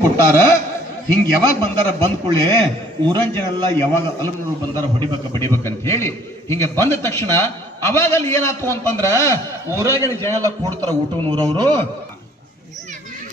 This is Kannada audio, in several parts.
ಕೊಟ್ಟಾರ, ಹಿಂಗ್ ಯಾವಾಗ ಬಂದಾರ ಬಂದ್ ಕೂಡಲೇ ಊರನ್ ಜನ ಎಲ್ಲ ಯಾವಾಗ ಅಲಮನೂರು ಬಂದಾರ ಹೊಡಿಬೇಕ ಬಡಿಬೇಕಂತ ಹೇಳಿ ಹಿಂಗೆ ಬಂದ ತಕ್ಷಣ ಅವಾಗ ಅಲ್ಲಿ ಏನಾತು ಅಂತಂದ್ರ ಊರಾಗಿನ ಜನ ಎಲ್ಲ ಕೊಡ್ತಾರ ಊಟನೂರವರು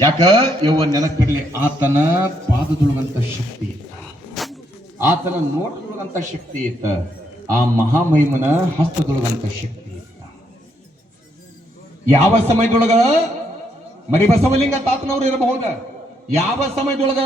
ಯಾಕ? ಯವ್ವ ನೆನಪಿರ್ಲಿ, ಆತನ ಪಾದದೊಳಗಂತ ಶಕ್ತಿ ಇತ್ತ. ಆತನ ನೋಟದೊಳಗಂತ ಶಕ್ತಿ ಇತ್ತ. ಆ ಮಹಾಮಹಿಮನ ಹಸ್ತದೊಳಗಂತ ಶಕ್ತಿ ಇತ್ತ. ಯಾವ ಸಮಯದೊಳಗ? ಮರಿ ಬಸವಲಿಂಗ ತಾತನವ್ರು ಇರಬಹುದ? ಯಾವ ಸಮಯದೊಳಗ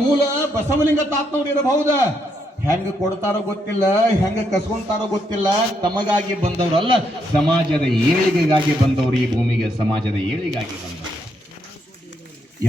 ಮೂಲ ಬಸವಲಿಂಗ ತಾತ್ನವ್ರು ಇರಬಹುದ? ಹೆಂಗ ಕೊಡ್ತಾರೋ ಗೊತ್ತಿಲ್ಲ, ಹೆಂಗ ಕಸ್ಕೊಂತಾರೋ ಗೊತ್ತಿಲ್ಲ. ತಮಗಾಗಿ ಬಂದವರಲ್ಲ ಸಮಾಜದ ಏಳಿಗೆಗಾಗಿ ಬಂದವರು ಈ ಭೂಮಿಗೆ, ಸಮಾಜದ ಏಳಿಗಾಗಿ ಬಂದವರು.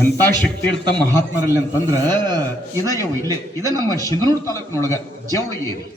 ಎಂತ ಶಕ್ತಿ ಇರ್ತ ಮಹಾತ್ಮರಲ್ಲಿ ಅಂತಂದ್ರ ಇದ ಇಲ್ಲೇ, ಇದ ನಮ್ಮ ಶಿಗನೂರು ತಾಲೂಕಿನೊಳಗ, ಜವಳಗೇರಿ.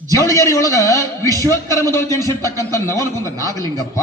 ಜವಳಗೇರಿ ಒಳಗ ವಿಶ್ವಕರ್ಮದೊಳಗೆ ಜನಿಸಿರ್ತಕ್ಕಂಥ ನವನಗುಂದ ನಾಗಲಿಂಗಪ್ಪ,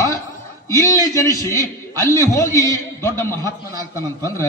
ಇಲ್ಲಿ ಜನಿಸಿ, ಅಲ್ಲಿ ಹೋಗಿ ದೊಡ್ಡ ಮಹಾತ್ಮನಾಗ್ತಾನಂತಂದ್ರ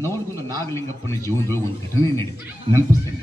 ನವನಗುಂದ ನಾಗಲಿಂಗಪ್ಪನ ಜೀವನದೊಳಗೆ ಒಂದು ಘಟನೆ ನಡೀತು ನೆನಪಿಸ್ತೇನೆ.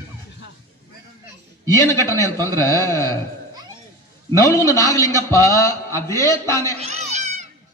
ಏನು ಘಟನೆ ಅಂತಂದ್ರೆ ನವನಗುಂದ ನಾಗಲಿಂಗಪ್ಪ ಅದೇ ತಾನೇ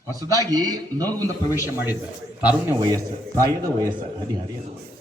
ಹೊಸದಾಗಿ ನವನಗುಂದ ಪ್ರವೇಶ ಮಾಡಿದ್ದ. ತಾರುಣ್ಯ ವಯಸ್ಸು, ಪ್ರಾಯದ ವಯಸ್ಸು ಹದಿಹರಿಯದ ವಯಸ್ಸು.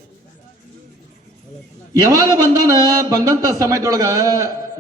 ಯಾವಾಗ ಬಂದಾನ? ಬಂದಂತ ಸಮಯದೊಳಗ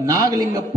ನಾಗಲಿಂಗಪ್ಪ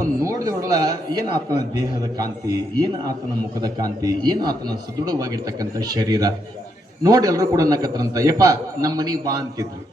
ಹೊಡಲ ಏನ್ ಆತನ ದೇಹದ ಕಾಂತಿ, ಏನ್ ಆತನ ಮುಖದ ಕಾಂತಿ, ಏನ್ ಆತನ ಸದೃಢವಾಗಿರ್ತಕ್ಕಂಥ ಶರೀರ ನೋಡಿ ಎಲ್ಲರೂ ಕೂಡ ನಕ್ಕತ್ರಂತ ಯಪ್ಪ ನಮ್ಮ ಮನಿಗೆ ಬಾ ಅಂತಿದ್ರು.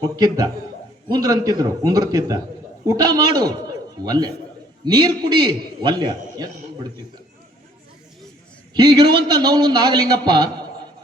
ಹೊಕ್ಕಿದ್ದ? ಕುಂದ್ರಂತಿದ್ರು ಕುಂದ್ರತಿದ್ದ ಊಟ ಮಾಡು. ಒಲ್ಲೆ ನೀರ್ ಕುಡಿ. ಒಲ್ಲೆ ಎದ್ದು ಹೋಗ್ಬಿಡ್ತಿದ್ದ. ಹೀಗಿರುವಂತ ನಾವು ನಾಗಲಿಂಗಪ್ಪ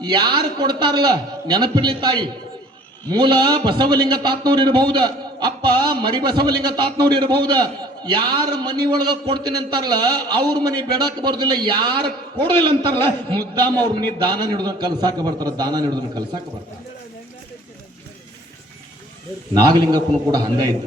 ಯಾರು ಕೊಡ್ತಾರಲ್ಲ ನೆನಪಿರ್ಲಿ ತಾಯಿ. ಮೂಲ ಬಸವಲಿಂಗ ತಾತ್ನವ್ರು ಇರಬಹುದ ಅಪ್ಪ ಮರಿಬಸವಲಿಂಗ ತಾತ್ನವ್ರು ಇರಬಹುದ. ಯಾರ ಮನಿ ಒಳಗ ಕೊಡ್ತೀನಿ ಅಂತಾರಲ್ಲ, ಅವ್ರ ಮನಿ ಬೇಡಕ್ ಬರೋದಿಲ್ಲ, ಯಾರು ಕೊಡಲಿಲ್ಲ ಅಂತಾರಲ್ಲ, ಮುದ್ದಾಮ ಅವ್ರ ಮನಿ ದಾನ ನೀಡೋದನ್ನ ಕಲ್ಸಾಕ ಬರ್ತಾರ, ದಾನ ನೀಡೋದನ್ನ ಕಲ್ಸಾಕ ಬರ್ತಾರ. ನಾಗಲಿಂಗಪ್ಪನು ಕೂಡ ಹಂಗ ಇದ್ದ.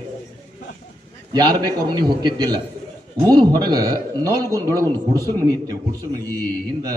ಯಾರು ಬೇಕು ಅವ್ರ ಮನಿ ಹೊಕ್ಕಿದ್ದಿಲ್ಲ. ಊರು ಹೊರಗ ನಲ್ಗೊಂದೊಳಗೆ ಒಂದು ಗುಡಿಸಲು ಮನಿ ಇತ್ತೇವೆ, ಗುಡಿಸಲು ಮನಿ ಈ ಹಿಂದ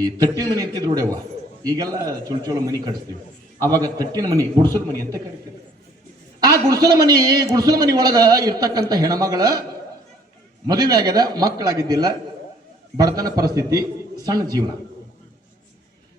ಈ ತಟ್ಟಿನ ಮನಿ ನೋಡ್ಯವ್ವ. ಈಗೆಲ್ಲ ಚುಳ್ಚೋಳ ಚುಳು ಮನಿ ಕಟ್ಸ್ತೀವಿ. ಅವಾಗ ತಟ್ಟಿನ ಮನಿ, ಗುಡಿಸಲು ಮನಿ ಅಂತ ಕರಿತೀವಿ. ಗುಡಿಸಲು ಮನಿ ಗುಡಿಸಲ ಮನಿ ಒಳಗ ಇರ್ತಕ್ಕಂಥ ಹೆಣ್ಮಗಳ ಮದುವೆ ಆಗ್ಯದ, ಮಕ್ಕಳಾಗಿದ್ದಿಲ್ಲ, ಬಡತನ ಪರಿಸ್ಥಿತಿ, ಸಣ್ಣ ಜೀವನ.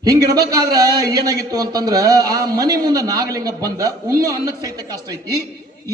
ಹಿಂಗಿರ್ಬೇಕಾದ್ರ ಏನಾಗಿತ್ತು ಅಂತಂದ್ರ, ಆ ಮನೆ ಮುಂದೆ ನಾಗಲಿಂಗ ಬಂದ, ಉಣ್ಣು ಅನ್ನಕ್ಕೆ ಸಹಿತ ಕಷ್ಟ ಐತಿ.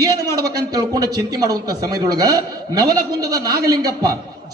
ಏನ್ ಮಾಡ್ಬೇಕಂತ ತಿಳ್ಕೊಂಡು ಚಿಂತೆ ಮಾಡುವಂತ ಸಮಯದೊಳಗ ನವಲಗುಂದದ ನಾಗಲಿಂಗಪ್ಪ,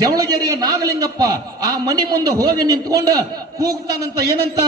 ಜವಳಗೆರೆಯ ನಾಗಲಿಂಗಪ್ಪ, ಆ ಮನೆ ಮುಂದೆ ಹೋಗಿ ನಿಂತ್ಕೊಂಡು ಕೂಗ್ತಾನಂತ ಏನಂತ?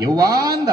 ಯವ್ವಾ ಅಂದ.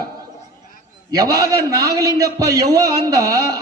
ಯಾವಾಗ ನಾಗಲಿಂಗಪ್ಪ ಯವ್ವ ಅಂದ,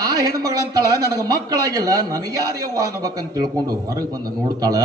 ಆ ಹೆಣ್ಮಗಳಂತಾಳ, ನನಗೆ ಮಕ್ಕಳಾಗಿಲ್ಲ, ನನಗ್ಯಾರು ಯವ್ವ ಅನ್ನಬೇಕಂತ ತಿಳ್ಕೊಂಡು ಹೊರಗೆ ಬಂದು ನೋಡ್ತಾಳ,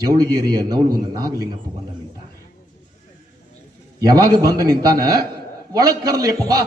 ಜವಳಗೇರಿಯ ಒಂದು ನಾಗಲಿಂಗಪ್ಪ ಬಂದ ನಿಂತ ಯಾವಾಗ ಬಂದು ನಿಂತಾನ? ಒಳಗ್ ಕರ್ಲಿಯಪ್ಪ ಬಾ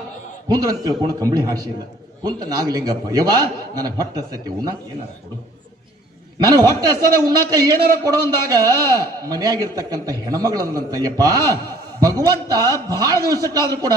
ಕುಂದ್ರಂತ ತಿಳ್ಕೊಂಡು ಕಂಬಳಿ ಹಾಸಿಲ್ಲ ಕುಂತ ನಾಗಲಿಂಗಪ್ಪ, ಯವ್ವ, ನನಗೆ ಹೊಟ್ಟೆ ಸತ್ಯ ಉಣ್ಣಾಕ ಏನಾರ ಕೊಡು. ನನಗೆ ಹೊಟ್ಟೆ ಉಣ್ಣಾಕ ಏನಾರ ಕೊಡು ಅಂದಾಗ, ಮನೆಯಾಗಿರ್ತಕ್ಕಂಥ ಹೆಣ್ಮಗಳಂದಂತ ಯಪ್ಪ ಭಗವಂತ ಬಹಳ ದಿವಸಕ್ಕಾದ್ರೂ ಕೂಡ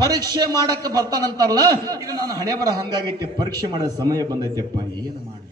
ಪರೀಕ್ಷೆ ಮಾಡಕ್ಕೆ ಬರ್ತಾನಂತಾರಲ್ಲ? ಇದು ನಾನು ಹಣೆ ಬರ ಹಂಗಾಗೈತೆ, ಪರೀಕ್ಷೆ ಮಾಡೋ ಸಮಯ ಬಂದೈತೆಪ್ಪ, ಏನು ಮಾಡ್ಲಿ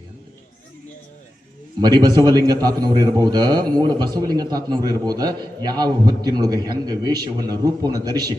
ಮರಿಬಸವಲಿಂಗ ಮರಿ ಬಸವಲಿಂಗ ತಾತನವ್ರು ಇರಬಹುದ ಮೂಲ ಬಸವಲಿಂಗ ತಾತನವ್ರು ಇರಬಹುದ ಯಾವ ಹೊತ್ತಿನೊಳಗೆ ಹೆಂಗ ವೇಷವನ್ನ, ರೂಪವನ್ನು ಧರಿಸಿ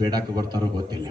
ಬೇಡಕ್ಕೆ ಬರ್ತಾರೋ ಗೊತ್ತಿಲ್ಲ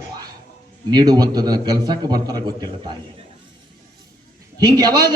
ನೀಡುವಂಥದನ್ನ ಕಲ್ಸಕ್ಕೆ ಬರ್ತಾರೋ ಗೊತ್ತಿಲ್ಲ ತಾಯಿ. ಹಿಂಗೆ ಯಾವಾಗ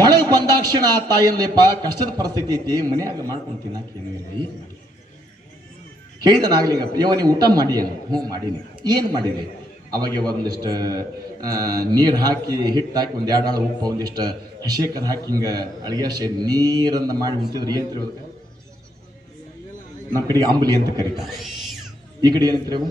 ಒಳಗೆ ಬಂದಾಕ್ಷಣ ಆ ತಾಯಿಯಲ್ಲಿಪ್ಪ ಕಷ್ಟದ ಪರಿಸ್ಥಿತಿ ಐತಿ, ಮನೆಯಾಗ ಮಾಡ್ಕೊಂಡು ತಿನ್ನಕ್ಕೆ ಏನು ಇಲ್ಲ, ಏನ್ ಮಾಡ್ಲಿ? ಕೇಳಿದ ನಾಗಲಿಂಗಪ್ಪ ಯವ ನೀವು ಊಟ ಮಾಡಿ ಏನು ಹ್ಞೂ, ಮಾಡೀನಿ. ಏನು ಮಾಡಿರಿ? ಅವಾಗ ಒಂದಿಷ್ಟು ನೀರು ಹಾಕಿ ಹಿಟ್ಟು ಹಾಕಿ, ಒಂದು ಎರಡು ಆಳು ಉಪ್ಪು, ಒಂದಿಷ್ಟು ಹಸಿಕದ ಹಾಕಿ, ಹಿಂಗೆ ಅಳಿಗೆ ಹಸಿ ನೀರನ್ನ ಮಾಡಿ ಉಂಟಿದ್ರೆ ಏನು ಅದಕ್ಕೆ? ನಮ್ಮ ಕಡೆಗೆ ಅಂಬಲಿ ಅಂತ ಕರೀತಾರೆ. ಈ ಕಡೆ ಏನಂತೀರಿ ಅವು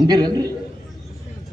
ಉಂಡಿರೇನ್ರಿ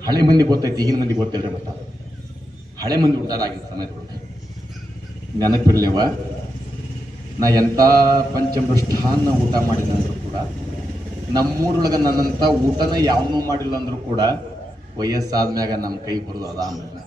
ಹಳೆ ಮಂದಿ ಗೊತ್ತೈತಿ, ಈಗಿನ ಮಂದಿ ಗೊತ್ತಿಲ್ಲರಿ ಮತ್ತೆ? ಹಳೆ ಮಂದಿ ಉಡ್ತಾರ ಆಗಿನ ಸಮಯದೊಳಗೆ. ನೆನಪಿರ್ಲಿವ? ನಾ ಎಂಥ ಪಂಚಮೃಷ್ಟಾನ್ನ ಊಟ ಮಾಡಿದೆ ಅಂದರೂ ಕೂಡ, ನಮ್ಮೂರೊಳಗೆ ನನ್ನಂಥ ಊಟನ ಯಾವನ್ನೂ ಮಾಡಿಲ್ಲ ಅಂದರೂ ಕೂಡ, ವಯಸ್ಸಾದ್ಮ್ಯಾಗ ನಮ್ಮ ಕೈ ಬರೋದು ಅದ ಆಮೇಲೆ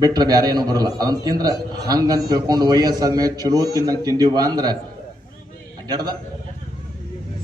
ಬಿಟ್ರೆ ಬೇರೆ ಏನೂ ಬರಲ್ಲ. ಅದನ್ನ ತಿಂದ್ರೆ ಹಂಗಂತ ತಿಳ್ಕೊಂಡು ವಯಸ್ಸಾದ್ಮ್ಯಾಗ ಚಲೋ ತಿನ್ನಂಗೆ ತಿಂದೀವ ಅಂದ್ರೆ ಅಡ್ಡಾಡ್ದ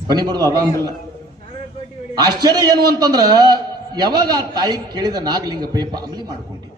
ಕೊನೆ ಬರೋದು ಅದ ಅಂದಿಲ್ಲ ಆಶ್ಚರ್ಯ ಏನು ಅಂತಂದ್ರೆ, ಯಾವಾಗ ಆ ತಾಯಿ ಕೇಳಿದ ನಾಗಲಿಂಗ ಪೇಪ ಅಮಲಿ ಮಾಡ್ಕೊಂಡಿದ್ದೆ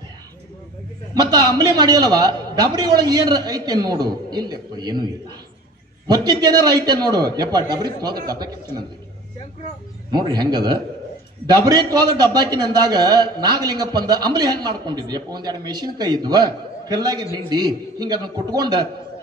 ಮತ್ತ ಅಂಬಲಿ ಮಾಡಿಯಲ್ಲವ ಡಬರಿ ಒಳಗೆ ಏನ್ ಐತೆ ನೋಡು. ಇಲ್ಲಪ್ಪ, ಏನೂ ಇಲ್ಲ. ಗೊತ್ತಿದ್ದೇನಾರ ಐತೆ ನೋಡು. ಯಪ್ಪ ಡಬರಿ ತೋದ ಡಬ್ಬಕ್ಕಿಂತ ನೋಡ್ರಿ ಹೆಂಗದ? ಡಬರಿ ತೋದ ಡಬ್ಬಾಕಿನ ಅಂದಾಗ ನಾಗಲಿಂಗಪ್ಪ ಅಂದ ಅಂಬಲಿ ಹೆಂಗ್ ಮಾಡ್ಕೊಂಡಿದ್ದೆ? ಯಪ್ಪ ಒಂದೆರಡು ಕೈ ಇದ್ವ? ಕಲ್ಲಾಗಿನ ಹಿಂಡಿ. ಹಿಂಗ ಅದನ್ನ ಕುಟ್ಕೊಂಡ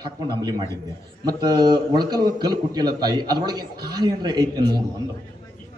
ಹಾಕೊಂಡು ಅಂಬಲಿ ಮಾಡಿದ್ದೆ. ಮತ್ತ ಒಳಕಲ್ ಕಲ್ಲು ಕುಟ್ಟಿಲ್ಲ ತಾಯಿ, ಅದ್ರೊಳಗೆ ಕಾಯಿ ಏನ್ರ ಐತೆ ನೋಡು ಅಂದ್ರು.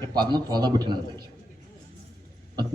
ಯಪ್ಪ, ಅದನ್ನ ತೋದ ಬಿಟ್ಟಿನ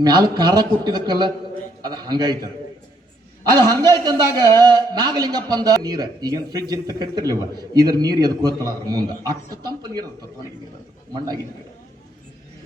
ಮ್ಯಾಲ ಖಾರ ಕೊಟ್ಟಿದ ಕಲ್ಲ ಅದು ಹಂಗಾಯ್ತ ಅದು ಹಂಗಾಯ್ತು ಅಂದಾಗ ನಾಗಲಿಂಗಪ್ಪ ಅಂದ ನೀರ. ಈಗೇನು ಫ್ರಿಡ್ಜ್ ಅಂತ ಕರಿತಿರ್ಲಿವ ಇದ್ರ ನೀರು ಎದಕ್ಕೆ ಗೊತ್ತಲ್ಲ ಅದ್ರ ಮುಂದೆ? ಅಷ್ಟು ತಂಪು ನೀರು ಮಣ್ಣಾಗಿ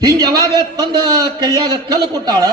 ಹಿಂಗ ಯಾವಾಗ ತಂದ ಕೈಯಾಗ ಕಲ್ಲು ಕೊಟ್ಟಾಳ,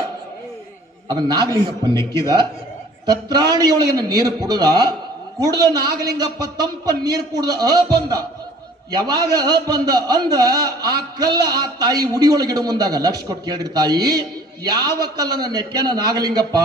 ಅದನ್ನ ನಾಗಲಿಂಗಪ್ಪ ನೆಕ್ಕಿದ. ತತ್ರಾಣಿಯೊಳಗಿನ ನೀರು ಕುಡಿದ, ಕುಡ್ದ ನಾಗಲಿಂಗಪ್ಪ ತಂಪ ನೀರು ಕುಡ್ದ ಅ ಬಂದ ಯಾವಾಗ ಅ ಬಂದ ಅಂದ್ರ ಆ ಕಲ್ಲ ಆ ತಾಯಿ ಉಡಿಯೊಳಗಿಡ ಮುಂದಾಗ ಲಕ್ಷ ಕೊಟ್ಟು ಕೇಳ್ರಿ ತಾಯಿ ಯಾವ ಕಲ್ಲನ ನೆಕ್ಕೆನ ನಾಗಲಿಂಗಪ್ಪ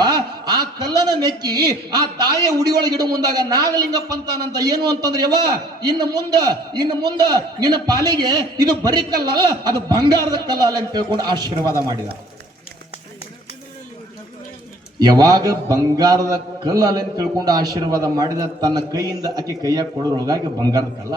ಆ ಕಲ್ಲನ ನೆಕ್ಕಿ ಆ ತಾಯಿಯ ಉಡಿಯೊಳಗೆ ಇಡು ಮುಂದಾಗ ನಾಗಲಿಂಗಪ್ಪ ಅಂತಾನಂತ ಏನು ಅಂತಂದ್ರೆ ಯವ ಇನ್ನು ಮುಂದ ಇನ್ನು ಮುಂದ ನಿನ್ನ ಪಾಲಿಗೆ ಇದು ಬರಿ ಕಲ್ಲಲ್ಲ ಅದು ಬಂಗಾರದ ಕಲ್ಲ ಅಲ್ಲ ಅಂತ ತಿಳ್ಕೊಂಡು ಆಶೀರ್ವಾದ ಮಾಡಿದ ಯಾವಾಗ ಬಂಗಾರದ ಕಲ್ಲ ಅಲ್ಲ ಅಂತ ತಿಳ್ಕೊಂಡು ಆಶೀರ್ವಾದ ಮಾಡಿದ, ತನ್ನ ಕೈಯಿಂದ ಆಕೆ ಕೈಯಾಗ ಕೊಡೋದ್ರೊಳಗಾಗಿ ಬಂಗಾರದ ಕಲ್ಲ.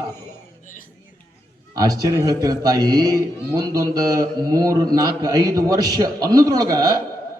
ಆಶ್ಚರ್ಯ ಹೇಳ್ತೀನಿ ತಾಯಿ, ಮುಂದೊಂದು ಮೂರು, ನಾಲ್ಕು, ಐದು ವರ್ಷ ಅನ್ನೋದ್ರೊಳಗ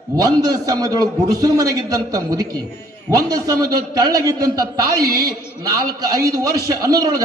ಒಂದು ಸಮಯದೊಳಗೆ ಗುಡಿಸಲು ಮನೆಗಿದ್ದಂತ ಮುದುಕಿ, ಒಂದು ಸಮಯದೊಳಗೆ ತೆಳ್ಳಗಿದ್ದಂತ ತಾಯಿ ನಾಲ್ಕು, ಐದು ವರ್ಷ ಅನ್ನೋದ್ರೊಳಗ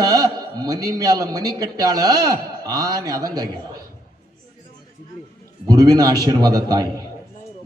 ಮನಿ ಮ್ಯಾಲ ಮನಿ ಕಟ್ಟ್ಯಾಳ, ಆನೆ ಆದಂಗಾಗ್ಯಾಳ ಗುರುವಿನ ಆಶೀರ್ವಾದ ತಾಯಿ.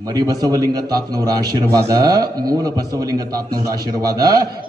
ಮರಿ ಬಸವಲಿಂಗ ತಾತನವರ ಆಶೀರ್ವಾದ, ಮೂಲ ಬಸವಲಿಂಗ ತಾತನವರ ಆಶೀರ್ವಾದ,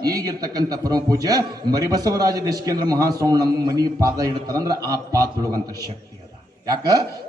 ಈಗಿರ್ತಕ್ಕಂಥ ಪರಮ ಪೂಜೆ ಮರಿ ಬಸವರಾಜ ದೇಶಕೇಂದ್ರ ಮಹಾಸ್ವಾಮಿ ನಮ್ಮ ಮನಿ ಪಾದ ಇಡ್ತಾರಂದ್ರೆ ಆ ಪಾದದೊಳಗಂತ ಶಕ್ತಿ ಅದ. ಯಾಕ?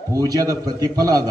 ಪೂಜೆದ ಪ್ರತಿಫಲ ಅದ.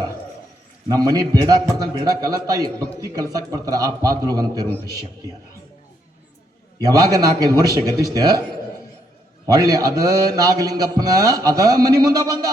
ನಮ್ಮ ಮನಿ ಬೇಡಾಕ್ ಬರ್ತಾನೆ ಬೇಡಾಕಲ್ಲ ತಾಯಿ ಭಕ್ತಿ ಕಲ್ಸಕ್ ಬರ್ತಾರ, ಆ ಪಾದದೊಳಗಂತ ಇರುವಂತ ಶಕ್ತಿ ಅದ. ಯಾವಾಗ ನಾಲ್ಕೈದು ವರ್ಷ ಗತಿಸ್ತೆ ಒಳ್ಳೆ ಅದ ನಾಗಲಿಂಗಪ್ಪನ, ಅದ ಮನಿ ಮುಂದೆ ಬಂದ.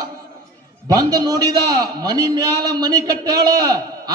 ಬಂದ ನೋಡಿದ ಮನಿ ಮ್ಯಾಲ ಮನಿ ಕಟ್ಟಾಳ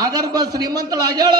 ಆಗರ್ಭ ಶ್ರೀಮಂತಳಾಗ್ಯಾಳ.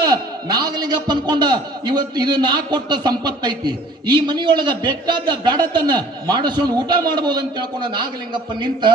ನಾಗಲಿಂಗಪ್ಪ ಅನ್ಕೊಂಡ, ಇವತ್ತು ಇದು ನಾ ಕೊಟ್ಟ ಸಂಪತ್ತು ಐತಿ ಈ ಮನಿಯೊಳಗ ಬೇಕಾದ ಬ್ಯಾಡತನ ಮಾಡಿಸ್ಕೊಂಡು ಊಟ ಮಾಡ್ಬೋದು ಅಂತ ಹೇಳ್ಕೊಂಡ ನಾಗಲಿಂಗಪ್ಪ ನಿಂತ,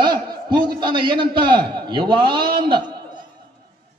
ಕೂಗುತ್ತಾನ, ಏನಂತ? ಯವ್ವಾ ಅಂದ.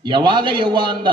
ಯಾವಾಗ ಯವ್ವ ಅಂದ.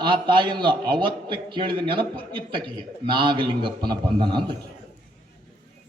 ಆ ತಾಯಿಯಿಂದ ಅವತ್ತ ಕೇಳಿದ ನೆನಪು ಇತ್ತಕಿಗೆ ನಾಗಲಿಂಗಪ್ಪನ ಬಂಧನ ಅಂತ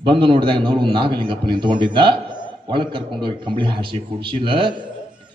ಬಂದು ನೋಡಿದಾಗ ನೋಡು, ನಾಗಲಿಂಗಪ್ಪ ನಿಂತ್ಕೊಂಡಿದ್ದ. ಒಳಗೆ ಕರ್ಕೊಂಡೋಗಿ ಕಂಬಳಿ ಹಾಸಿ ಕುಡಿಸಿಲ್ಲ.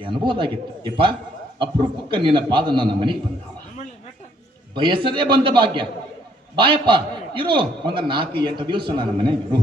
ಅನುಭವ ಆಗಿತ್ತು. ಯಪ್ಪ ಅಪ್ರೂಪಕ್ಕ ನಿನ್ನ ಪಾದ ನನ್ನ ಮನೆಗೆ ಬಂದಾವ. ಬಯಸದೇ ಬಂದ ಭಾಗ್ಯ. ಬಾಯಪ್ಪ, ಇರು. ಒಂದ ನಾಲ್ಕು ಎಂಟು ದಿವಸ ನನ್ನ ಮನೆಗೆ ಇರು.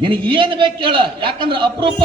ನಿನಗೆ ಏನು ಬೇಕು ಕೇಳ. ಯಾಕಂದ್ರೆ ಅಪರೂಪ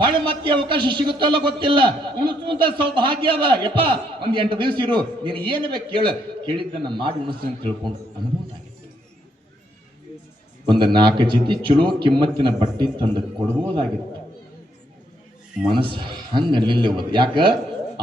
ಹೊಳೆ ಮತ್ತೆ ಅವಕಾಶ ಸಿಗುತ್ತಲ್ಲ ಗೊತ್ತಿಲ್ಲ. ಉಣಿಸುವಂತ ಸೌಭಾಗ್ಯ ಅದ. ಯಪ್ಪ ಒಂದ್ ಎಂಟು ದಿವಸ ಇರು. ನೀನು ಏನು ಬೇಕು ಕೇಳ. ಕೇಳಿದ್ದನ್ನ ಮಾಡಿ ಉಣಿಸ್ತೀನಿ ಅಂತ ತಿಳ್ಕೊಂಡು ಅನುಭೂತ ಆಗಿತ್ತು. ಒಂದು ನಾಲ್ಕು ಜೊತೆ ಚಲೋ ಕಿಮ್ಮತ್ತಿನ ಬಟ್ಟೆ ತಂದು ಕೊಡ್ಬೋದಾಗಿತ್ತು. ಮನಸ್ಸು ಹಂಗ ಹೋದ ಯಾಕ?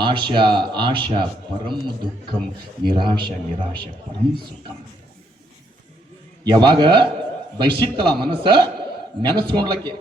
ಆಶಾ ಆಶಾ ಪರಂ ದುಃಖಂ, ನಿರಾಶ ನಿರಾಶ ಪರಂ ಸುಖಂ. ಯಾವಾಗ? ಬಯಸಿತ್ತಲ್ಲ ಮನಸ್ಸ? ನೆನೆಸ್ಕೊಂಡ್ಲಕ್ಕೆ.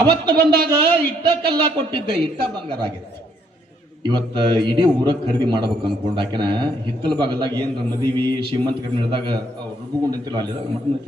ಅವತ್ತು ಬಂದಾಗ ಇಟ್ಟ ಕಲ್ಲ ಕೊಟ್ಟಿದ್ದೆ, ಇಟ್ಟ ಬಂಗಾರ ಆಗಿತ್ತು. ಇವತ್ತು ಇಡೀ ಊರ ಖರೀದಿ ಮಾಡ್ಬೇಕು ಅನ್ಕೊಂಡಾಕೆನ ಹಿತ್ತಲ ಭಾಗದಾಗ ಏನ್ರ ಮದಿವಿ ಶ್ರೀಮಂತ ನಡೆದಾಗ ರುಬ್ಕೊಂಡು ನಿಂತಿಲ್ಲ ಅಲ್ಲಿ ಮಟನ್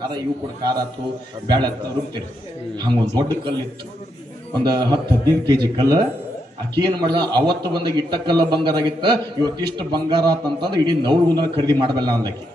ಖಾರ, ಇವು ಕೂಡ ಖಾರ ಆತು ಬ್ಯಾಳೆ ಆತು ರುಬ್ತಿರ್ತಾರೆ ಹಂಗೊಂದು ದೊಡ್ಡ ಕಲ್ಲು ಇತ್ತು ಒಂದು ಹತ್ತು ಹದಿನೈದು ಕೆ ಜಿ ಕಲ್ಲು. ಆಕಿ ಏನು ಮಾಡ್ದ? ಅವತ್ತು ಬಂದಾಗ ಇಟ್ಟ ಕಲ್ಲ ಬಂಗಾರ ಆಗಿತ್ತ. ಇವತ್ತಿಷ್ಟು ಬಂಗಾರ ಆತಂತಂದ್ರೆ ಇಡೀ ನವಳು ಖರೀದಿ ಮಾಡಬಲ್ಲ ಅಂದಾಕಿ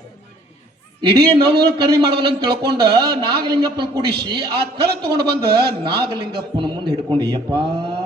ಇಡೀ ನವಲು ಖರೀದಿ ಮಾಡಬಲ್ಲ ಅಂತ ತಿಳ್ಕೊಂಡ ನಾಗಲಿಂಗಪ್ಪನ ಕುಡಿಸಿ ಆ ಕಲ್ಲು ತಗೊಂಡು ಬಂದ ನಾಗಲಿಂಗಪ್ಪನ ಮುಂದೆ ಹಿಡ್ಕೊಂಡು, ಯಪ್ಪ ಅಂದೆ.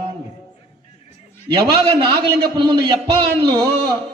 ಯಾವಾಗ ನಾಗಲಿಂಗಪ್ಪನ ಮುಂದೆ ಯಪ್ಪ ಅನ್ನು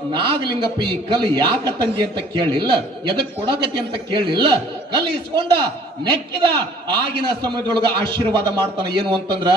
ನಾಗಲಿಂಗಪ್ಪ ಈ ಕಲ್ಲು ಯಾಕ ತಂದಿ ಅಂತ ಕೇಳಿಲ್ಲ? ಎದಕ್ ಕೊಡಕತಿ ಅಂತ ಕೇಳಿಲ್ಲ? ಕಲ್ಲು ಇಸ್ಕೊಂಡ, ನೆಕ್ಕಿದ, ಆಗಿನ ಸಮಯದೊಳಗ ಆಶೀರ್ವಾದ ಮಾಡ್ತಾನ ಏನು ಅಂತಂದ್ರ,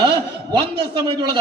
ಒಂದ ಸಮಯದೊಳಗ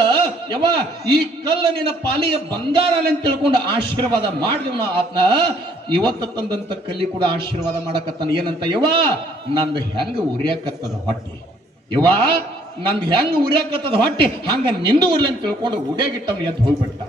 ಯವ ಈ ಕಲ್ಲು ನಿನ್ನ ಪಾಲಿಗೆ ಬಂಗಾರ ಅಂತ ತಿಳ್ಕೊಂಡು ಆಶೀರ್ವಾದ ಮಾಡಿದವನ ಆತ್ನ. ಇವತ್ತು ತಂದಂತ ಕಲ್ಲಿ ಕೂಡ ಆಶೀರ್ವಾದ ಮಾಡಕತ್ತಾನ. ಏನಂತ ಯವ ನಂದು ಹೆಂಗ ಉರಿಯಾಕತ್ತದ ಹೊಟ್ಟಿ? ಯವ ನಂದು ಹೆಂಗ್ ಉರಿಯಾಕತ್ತದ ಹೊಟ್ಟಿ? ಹಂಗ ನಿಂದು ಉರ್ಲಿ ಅಂತ ತಿಳ್ಕೊಂಡು ಉಡಿಯಾಗಿಟ್ಟವ್ನು ಎದ್ದು ಹೋಗ್ಬಿಟ್ಟ.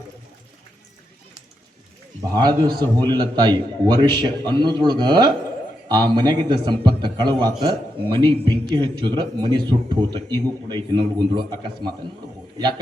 ಬಹಳ ದಿವಸ ಹೋಲಿಲ್ಲ ತಾಯಿ, ವರ್ಷ ಅನ್ನೋದ್ರೊಳಗ ಆ ಮನೆಗಿದ್ದ ಸಂಪತ್ತ ಕಳವಾತ ಮನಿ ಬೆಂಕಿ ಹಚ್ಚಿದ್ರ ಮನಿ ಸುಟ್ಟು ಹೋತ. ಈಗೂ ಕೂಡ ಐತಿ ನೋಡ್ಕೊಂಡ್ರು ಅಕಸ್ಮಾತ್ ನೋಡ್ಬೋದು. ಯಾಕ?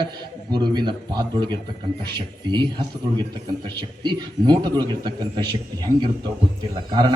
ಗುರುವಿನ ಪಾದದೊಳಗಿರ್ತಕ್ಕಂಥ ಶಕ್ತಿ, ಹಸ್ತದೊಳಗಿರ್ತಕ್ಕಂಥ ಶಕ್ತಿ, ನೋಟದೊಳಗಿರ್ತಕ್ಕಂಥ ಶಕ್ತಿ ಹೆಂಗಿರುತ್ತೋ ಗೊತ್ತಿಲ್ಲ. ಕಾರಣ,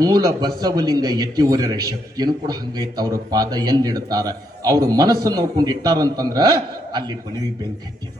ಮೂಲ ಬಸವಲಿಂಗ ಎತ್ತಿವರ್ಯರ ಶಕ್ತಿಯನ್ನು ಕೂಡ ಹಂಗೈತ. ಅವರ ಪಾದ ಎಲ್ಲಿಡ್ತಾರ? ಅವರು ಮನಸ್ಸನ್ನು ನೋಡ್ಕೊಂಡು ಇಟ್ಟಾರಂತಂದ್ರೆ ಅಲ್ಲಿ ಬಣವಿ ಬೆಂಕಿ ಹತ್ತಿದ್ವ.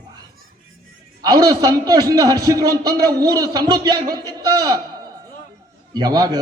ಅವರು ಸಂತೋಷದಿಂದ ಹರ್ಷಿದ್ರು ಅಂತಂದ್ರೆ ಊರು ಸಮೃದ್ಧಿಯಾಗಿ ಹೋಗ್ತಿತ್ತ. ಯಾವಾಗ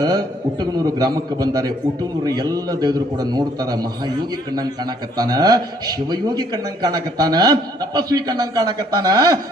ಉಟ್ಟಗನೂರು ಗ್ರಾಮಕ್ಕೆ ಬಂದಾರೆ ಉಟ್ಟಗನೂರು ಎಲ್ಲ ದೇವರು ಕೂಡ ನೋಡ್ತಾರ, ಮಹಾಯೋಗಿ ಕಣ್ಣಂಗ್ ಕಾಣಕತ್ತಾನ, ಶಿವಯೋಗಿ ಕಣ್ಣಂಗ್ ಕಾಣಕತ್ತಾನ, ತಪಸ್ವಿ ಕಣ್ಣಂಗ್ ಕಾಣಕತ್ತಾನ,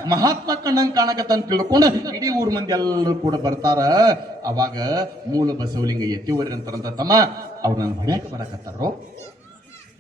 ಮಹಾತ್ಮ ಕಣ್ಣಂಗ್ ಕಾಣಕತ್ತಾನ ತಿಳ್ಕೊಂಡು ಇಡೀ ಊರ್ ಮಂದಿ ಎಲ್ಲರೂ ಕೂಡ ಬರ್ತಾರ. ಅವಾಗ ಮೂಲ ಬಸವಲಿಂಗ ಎತ್ತಿವರಿ ಅಂತಾರಂತ ತಮ್ಮ, ಅವ್ರು ನನ್ನ ಹೊಡ್ಯಾಕ ಬರಕತ್ತಾರೋ?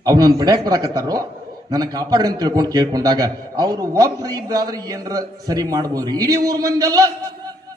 ಅವ್ರು ನನ್ನ ಬರಕತ್ತಾರೋ? ನನ್ನ ಕಾಪಾಡ್ರಿ ಅಂತ ತಿಳ್ಕೊಂಡು ಕೇಳ್ಕೊಂಡಾಗ, ಅವರು ಒಬ್ರು ಇಬ್ಬರಾದ್ರೆ ಏನರ ಸರಿ ಮಾಡ್ಬೋದ್ರಿ? ಇಡೀ ಊರ್ ಮಂದಿ ಎಲ್ಲ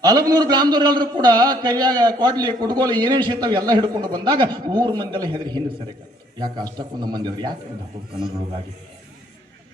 ಅಲಬನೂರು ಗ್ರಾಮದವ್ರೆಲ್ಲರೂ ಕೂಡ ಕೈಯಾಗ ಕೊಡ್ಲಿ ಕುಡ್ಗೋಲು ಏನೇನು ಸಿಗ್ತಾವೆ ಎಲ್ಲ ಹಿಡ್ಕೊಂಡು ಬಂದಾಗ ಊರು ಮಂದಿ ಹೆದರಿ ಹಿಂದೆ ಸರಿ ಯಾಕೆ ಅಷ್ಟಕ್ಕೊಂದು ಮಂದಿ ಅವ್ರು ಯಾಕೆ ಕಣ್ಣದೊಳಗಾಗಿ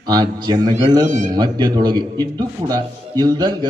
ಆ ಜನಗಳ ಮಧ್ಯದೊಳಗೆ ಇದ್ದು ಕೂಡ ಇಲ್ದಂಗ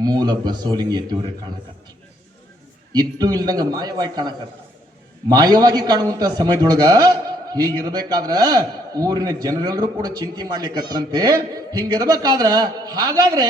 ಮೂಲ ಬಸವಲಿಂಗ ಎತ್ತಿವ್ರೆ ಕಾಣಕತ್ತ ಇದ್ದು ಇಲ್ದಂಗ ಮಾಯವಾಗಿ ಕಾಣಕತ್ತ ಮಾಯವಾಗಿ ಕಾಣುವಂತ ಸಮಯದೊಳಗ ಹೀಗಿರ್ಬೇಕಾದ್ರ ಊರಿನ ಜನರೆಲ್ಲರೂ ಕೂಡ ಚಿಂತೆ ಮಾಡ್ಲಿಕ್ಕತ್ರಂತೆ ಹಿಂಗಿರ್ಬೇಕಾದ್ರ ಹಾಗಾದ್ರೆ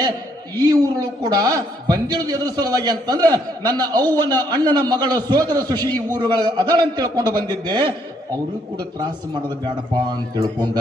ಈ ಊರು ಕೂಡ ಬಂದಿರೋದು ಎದುರು ಸಲುವಾಗಿ ಅಂತಂದ್ರೆ ನನ್ನ ಅವ್ವನ ಅಣ್ಣನ ಮಗಳ ಸೋದರ ಸುಶಿ ಈ ಊರುಗಳ ಅಂತ ತಿಳ್ಕೊಂಡು ಬಂದಿದ್ದೆ. ಅವರು ಕೂಡ ತ್ರಾಸ ಮಾಡೋದು ಬೇಡಪ್ಪ ಅಂತ ತಿಳ್ಕೊಂಡ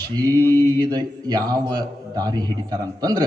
ಶೀದ ಯಾವ ದಾರಿ ಹಿಡಿತಾರ ಅಂತಂದ್ರ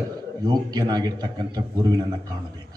ಯೋಗ್ಯನಾಗಿರ್ತಕ್ಕಂಥ ಗುರುವಿನನ್ನ ಕಾಣಬೇಕು.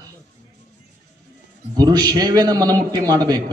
ಗುರು ಸೇವೆನ ಮನಮುಟ್ಟಿ ಮಾಡಬೇಕ.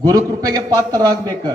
ಗುರು ಕೃಪೆಗೆ ಪಾತ್ರರಾಗಬೇಕ.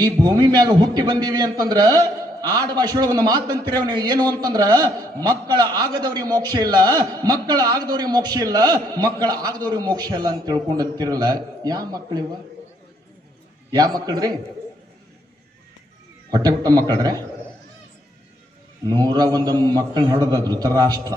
ಈ ಭೂಮಿ ಮ್ಯಾಗ ಹುಟ್ಟಿ ಬಂದೀವಿ ಅಂತಂದ್ರ ಆಡ ಭಾಷೆಯೊಳಗೆ ಒಂದು ಮಾತಂತೀರ ನೀವು ಏನು ಅಂತಂದ್ರ, ಮಕ್ಕಳ ಆಗದವ್ರಿಗೆ ಮೋಕ್ಷ ಇಲ್ಲ, ಮಕ್ಕಳ ಆಗದವ್ರಿಗೆ ಮೋಕ್ಷ ಇಲ್ಲ, ಮಕ್ಕಳ ಆಗದವ್ರಿಗೆ ಮೋಕ್ಷ ಇಲ್ಲ ಅಂತ ತಿಳ್ಕೊಂಡು ಅಂತಿರಲ್ಲ ಯಾವ ಮಕ್ಕಳಿವ ಯಾವ ಮಕ್ಕಳ್ರಿ ಹೊಟ್ಟೆ ಹುಟ್ಟ ಮಕ್ಕಳ್ರೆ ನೂರ ಒಂದು ಮಕ್ಕಳನ್ನ ಹೊಡೆದ ಧೃತರಾಷ್ಟ್ರ.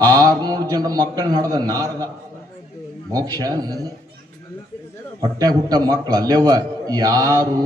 ಆರ್ನೂರು ಜನರ ಮಕ್ಕಳನ್ನ ಹೊಡೆದ ನಾರದ. ಮೋಕ್ಷ. ಹೊಟ್ಟೆ ಹುಟ್ಟ ಮಕ್ಕಳು ಅಲ್ಲೇವ? ಯಾರು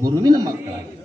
ಗುರುವಿನ ಮಕ್ಕಳಾಗಿಲ್ಲ.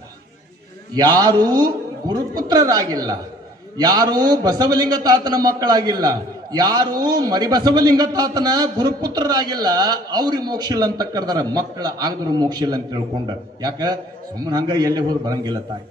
ಯಾರು ಗುರುಪುತ್ರರಾಗಿಲ್ಲ, ಯಾರು ಬಸವಲಿಂಗ ತಾತನ ಮಕ್ಕಳಾಗಿಲ್ಲ, ಯಾರು ಮರಿಬಸವಲಿಂಗ ತಾತನ ಗುರುಪುತ್ರರಾಗಿಲ್ಲ. ಅವ್ರಿಗೆ ಮೋಕ್ಷ ಇಲ್ಲ ಅಂತ ಕರೆದಾರ, ಮಕ್ಕಳ ಆಗದ್ರು ಮೋಕ್ಷ ಇಲ್ಲ ಅಂತ ತಿಳ್ಕೊಂಡ. ಯಾಕ? ಸುಮ್ಮನೆ ಹಂಗ ಎಲ್ಲಿ ಹೋದ್ರು ಬರಂಗಿಲ್ಲ ತಾಯಿ.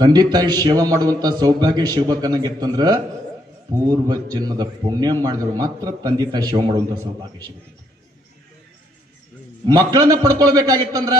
ತಂದೆ ತಾಯಿ ಶಿವ ಮಾಡುವಂತ ಸೌಭಾಗ್ಯ ಶಿವಕನಾಗಿತ್ತಂದ್ರ ಪೂರ್ವ ಜನ್ಮದ ಪುಣ್ಯ ಮಾಡಿದ್ರು ಮಾತ್ರ ತಂದೆ ತಾಯಿ ಶಿವ ಮಾಡುವಂತ ಸೌಭಾಗ್ಯ ಸಿಗುತ್ತೆ ಮಕ್ಕಳನ್ನ ಪಡ್ಕೊಳ್ಬೇಕಾಗಿತ್ತಂದ್ರ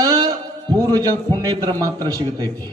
ಪೂರ್ವ ಜನ ಪುಣ್ಯ ಇದ್ರೆ ಮಾತ್ರ ಸಿಗತೈತಿ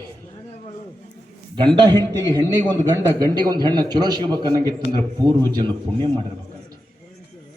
ಗಂಡ ಹೆಂಡತಿಗೆ ಹೆಣ್ಣಿಗೆ ಒಂದು ಗಂಡ, ಗಂಡಿಗೆ ಒಂದು ಹೆಣ್ಣ ಚಲೋ ಸಿಗ್ಬೇಕನ್ನಂಗಿತ್ತಂದ್ರೆ ಅನ್ನಂಗಿತ್ತಂದ್ರೆ ಪೂರ್ವಜನ ಪುಣ್ಯ ಮಾಡಿರ್ಬೇಕಂತ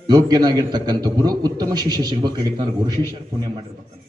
ಯೋಗ್ಯನಾಗಿರ್ತಕ್ಕಂಥ ಗುರು, ಉತ್ತಮ ಶಿಷ್ಯ ಸಿಗ್ಬೇಕಾಗಿತ್ತಂದ್ರೆ ಗುರು ಶಿಷ್ಯ ಪುಣ್ಯ ಮಾಡಿರ್ಬೇಕಂತ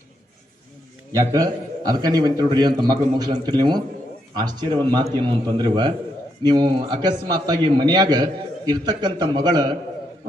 ಯಾಕ? ಅದಕ್ಕೆ ನೀವು ಅಂತ ನೋಡ್ರಿ, ಅಂತ ಮಗ ಮೋಕ್ಷ ಅಂತೀರಿ ನೀವು, ಆಶ್ಚರ್ಯ ಒಂದು ಮಾತು ಏನು ಅಂತಂದ್ರೆ ನೀವು ಅಕಸ್ಮಾತ್ತಾಗಿ ಮನೆಯಾಗ ಇರ್ತಕ್ಕಂಥ ಮಗಳ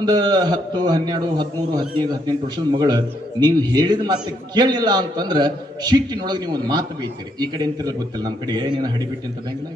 ಒಂದು ಹತ್ತು, ಹನ್ನೆರಡು, ಹದಿಮೂರು, ಹದಿನೈದು, ಹದಿನೆಂಟು ವರ್ಷದ ಮಗಳು ನೀವು ಹೇಳಿದ ಮಾತು ಕೇಳಲಿಲ್ಲ ಅಂತಂದ್ರೆ ಶಿಟ್ಟಿನೊಳಗೆ ನೀವು ಒಂದು ಮಾತು ಬೈತೀರಿ. ಈ ಕಡೆ ಅಂತಿರಲ್ಲ ಗೊತ್ತಿಲ್ಲ, ನಮ್ಮ ಕಡೆ ಏನೇನು ಹಡಿಬಿಟ್ಟು ಅಂತ ಬೇಂಗಿಲ್ಲ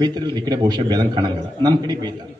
ಬೈತಿರಲ್ಲ, ಈ ಕಡೆ ಬಹುಶಃ ಬೇದಂಗೆ ಕಾಣಂಗಿಲ್ಲ. ನಮ್ಮ ಕಡೆ ಬೈತಾರೆ.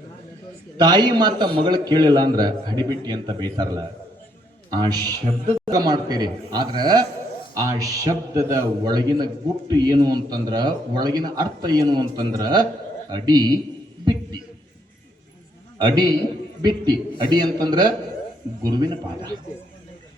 ತಾಯಿ ಮಾತ ಮಗಳು ಕೇಳಿಲ್ಲ ಅಂದ್ರೆ ಹಡಿಬಿಟ್ಟಿ ಅಂತ ಬೈತಾರಲ್ಲ. ಆ ಶಬ್ದದ ಮಾಡ್ತೀರಿ. ಆದ್ರೆ ಆ ಶಬ್ದದ ಒಳಗಿನ ಗುಟ್ಟು ಏನು ಅಂತಂದ್ರ, ಒಳಗಿನ ಅರ್ಥ ಏನು ಅಂತಂದ್ರ, ಅಡಿ ಬಿಟ್ಟಿ. ಅಡಿ ಬಿಟ್ಟಿ ಅಡಿ ಅಂತಂದ್ರ ಗುರುವಿನ ಪಾದ.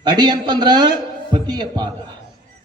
ಅಡಿ ಅಂತಂದ್ರ ಪತಿಯ ಪಾದ.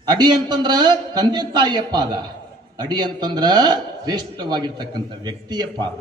ಅಡಿ ಅಂತಂದ್ರ ತಂದೆ ತಾಯಿಯ ಪಾದ. ಅಡಿ ಅಂತಂದ್ರ ಶ್ರೇಷ್ಠವಾಗಿರ್ತಕ್ಕಂಥ ವ್ಯಕ್ತಿಯ ಪಾದ.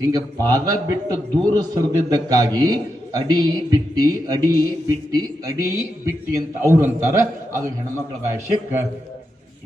ಹಿಂಗ ಪಾದ ಬಿಟ್ಟು ದೂರ ಸರಿದಿದ್ದಕ್ಕಾಗಿ ಅಡಿ ಬಿಟ್ಟಿ ಅಡಿ ಬಿಟ್ಟಿ ಅಡಿ ಬಿಟ್ಟಿ ಅಂತ ಅವ್ರು ಅಂತಾರ. ಅದು ಹೆಣ್ಮಕ್ಳ ಭಾಷೆಕ್ಕ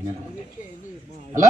ಏನೇನು ಅಲ್ಲ,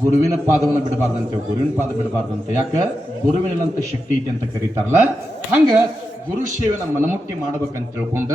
ಗುರುವಿನ ಪಾದವನ್ನು ಬಿಡಬಾರ್ದಂತೆ, ಗುರುವಿನ ಪಾದ ಬಿಡಬಾರ್ದಂತೆ. ಯಾಕ? ಗುರುವಿನಲ್ಲಂತ ಶಕ್ತಿ ಐತಿ ಅಂತ ಕರೀತಾರಲ್ಲ? ಹಂಗ ಗುರು ಸೇವೆನ ಮನಮುಟ್ಟಿ ಮಾಡ್ಬೇಕಂತ ತಿಳ್ಕೊಂಡ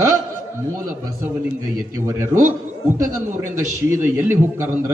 ಮೂಲ ಬಸವಲಿಂಗ ಯತಿವರ್ಯರು ನೂರಿಂದ ಶೀದ ಎಲ್ಲಿ ಹೋಗ್ತಾರಂದ್ರ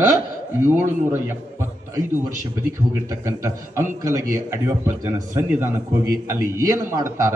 ಏಳುನೂರ ಎಪ್ಪತ್ತೈದು ವರ್ಷ ಬದುಕಿ ಹೋಗಿರ್ತಕ್ಕಂಥ ಅಂಕಲಗೆ ಅಡಿಯಪ್ಪ ಜನ ಸನ್ನಿಧಾನಕ್ಕೆ ಹೋಗಿ ಅಲ್ಲಿ ಏನು ಮಾಡ್ತಾರ?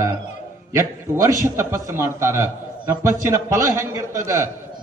ಎಷ್ಟು ವರ್ಷ ತಪಸ್ಸು ಮಾಡ್ತಾರ? ತಪಸ್ಸಿನ ಫಲ ಹೆಂಗಿರ್ತದ?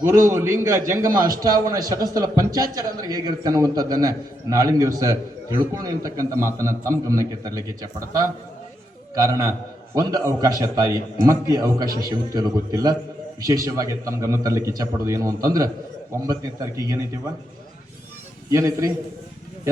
ಗುರು ಲಿಂಗ ಜಂಗಮ ಅಷ್ಟಾವಣ ಶತಸ್ಥಲ ಪಂಚಾಚಾರ ಅಂದ್ರೆ ಹೇಗಿರುತ್ತೆ ಅನ್ನುವಂಥದ್ದನ್ನ ನಾಳಿನ ದಿವಸ ತಿಳ್ಕೊಂಡು ಇರ್ತಕ್ಕಂಥ ಮಾತನ್ನ ತಮ್ಮ ಗಮನಕ್ಕೆ ತರಲಿಕ್ಕೆ ಇಚ್ಛೆ ಪಡ್ತಾ ಕಾರಣ ಒಂದು ಅವಕಾಶ ತಾಯಿ, ಮತ್ತೆ ಅವಕಾಶ ಸಿಗುತ್ತಿಲ್ಲ ಗೊತ್ತಿಲ್ಲ. ವಿಶೇಷವಾಗಿ ತಮ್ಮ ಗಮನ ತರಲಿಕ್ಕೆ ಇಚ್ಛೆ ಪಡೋದು ಏನು ಅಂತಂದ್ರೆ, ಒಂಬತ್ತನೇ ತಾರೀಕಿಗೆ ಏನೈತಿವ ಏನೈತ್ರಿ?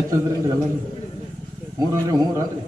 ಎತ್ತದ್ರಿ ಎಲ್ಲರೂ ಮೂರು ಅಂದ್ರೆ ಮೂರು ಅಲ್ರಿ